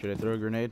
Should I throw a grenade?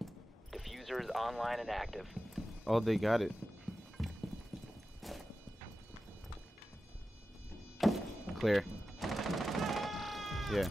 Defuser is online and active. Oh, they got it. Clear. Yeah.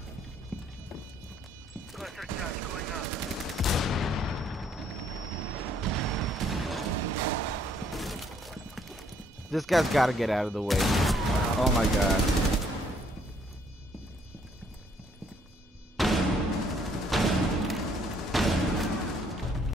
This guy's got to get out of the way. Oh my god.